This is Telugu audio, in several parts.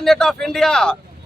ట్రాన్స్ఫర్ ఆఫ్ ఇండియా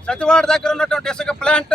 సతివాడ దగ్గర ఉన్నటువంటి ఇసుక ప్లాంట్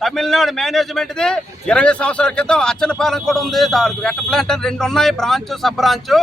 తమిళనాడు మేనేజ్మెంట్ ది. ఇరవై సంవత్సరాల క్రితం అచ్చనపాలెం కూడా ఉంది. దానికి వెట్ట ప్లాంట్ అని రెండు ఉన్నాయి బ్రాంచ్ సబ్ బ్రాంచ్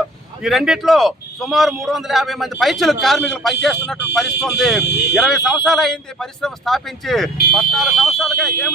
ఈ రెండిట్లో సుమారు మూడు వందల యాభై మంది పైచులు కార్మికులు పనిచేస్తున్నటువంటి పరిస్థితి ఉంది. ఇరవై సంవత్సరాలు అయింది పరిశ్రమ స్థాపించి. పద్నాలుగు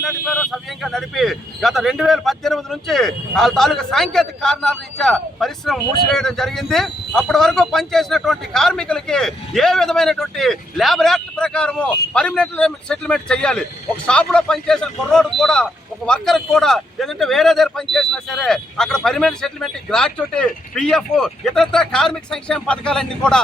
నడిపారో సవ్యంగా నడిపి గత రెండు వేల పద్దెనిమిది నుంచి వాళ్ళ తాలూకా సాంకేతిక కారణాల రీత్యా పరిశ్రమ మూసివేయడం జరిగింది. అప్పటి వరకు పనిచేసినటువంటి కార్మికులకి ఏ విధమైనటువంటి లేబర్ యాక్ట్ ప్రకారము పర్మనెంట్ సెటిల్మెంట్ చేయాలి ఒక షాప్లో పనిచేసిన కుర్రోడు కూడా ఒక వర్కర్ కూడా లేదంటే వేరే దగ్గర పనిచేసినా సరే అక్కడ పర్మనెంట్ సెటిల్మెంట్ గ్రాట్యుటీ పిఎఫ్ ఇతరత్ర కార్మిక సంక్షేమ పథకాలన్నీ కూడా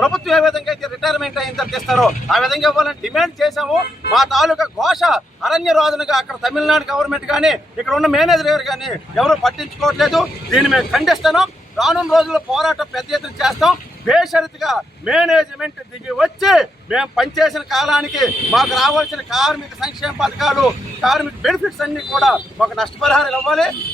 ప్రభుత్వం ఏ విధంగా అయితే రిటైర్మెంట్ అయిన తర్వాత ఇస్తారో ఆ విధంగా ఇవ్వాలని డిమాండ్ చేశాము. మా తాలూకా ఘోష అరణ్య రాజునుగా అక్కడ తమిళనాడు గవర్నమెంట్ కానీ ఇక్కడ ఉన్న మేనేజర్ గారు కానీ ఎవరు పట్టించుకోవట్లేదు. దీన్ని మేము ఖండిస్తున్నాం. రానున్న రోజుల్లో పోరాటం పెద్ద ఎత్తున చేస్తాం. బేషరతుగా మేనేజ్మెంట్ దిగి వచ్చి మేము పనిచేసిన కాలానికి మాకు రావాల్సిన కార్మిక సంక్షేమ పథకాలు కార్మిక బెనిఫిట్స్ అన్ని కూడా మాకు నష్టపరిహారాలు ఇవ్వాలి.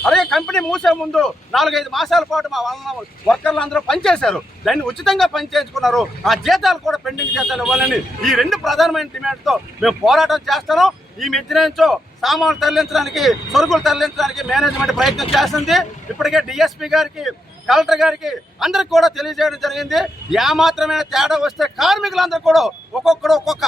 అలాగే కంపెనీ మూసే ముందు నాలుగైదు మాసాల పాటు మా వలన వర్కర్లు అందరూ పనిచేశారు. దాన్ని ఉచితంగా పనిచేయించుకున్నారు. ఆ జీతాలు కూడా పెండింగ్ జీతాలు ఇవ్వాలని ఈ రెండు ప్రధానమైన డిమాండ్తో మేము పోరాటం చేస్తున్నాం. ఈ మధ్య నుంచో సామాన్లు తరలించడానికి సరుకులు తరలించడానికి మేనేజ్మెంట్ ప్రయత్నం చేస్తుంది. ఇప్పటికే డిఎస్పీ గారికి కలెక్టర్ గారికి అందరికి కూడా తెలియజేయడం జరిగింది. ఏమాత్రమైన తేడా వస్తే కార్మికులందరూ కూడా ఒక్కొక్కడు ఒక్కొక్క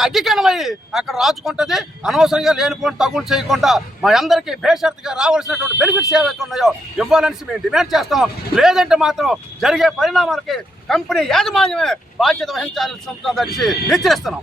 అధికరణమై అక్కడ రాజుకుంటుంది. అనవసరంగా లేనిపోయిన తగులు చేయకుండా మా అందరికీ బేషరతుగా రావాల్సినటువంటి బెనిఫిట్స్ ఏవైతే ఉన్నాయో ఇవ్వాలని మేము డిమాండ్ చేస్తాం. లేదంటే మాత్రం జరిగే పరిణామాలకి కంపెనీ యాజమాన్యమే బాధ్యత వహించాల్సి ఉంటుందని హెచ్చరిస్తున్నాం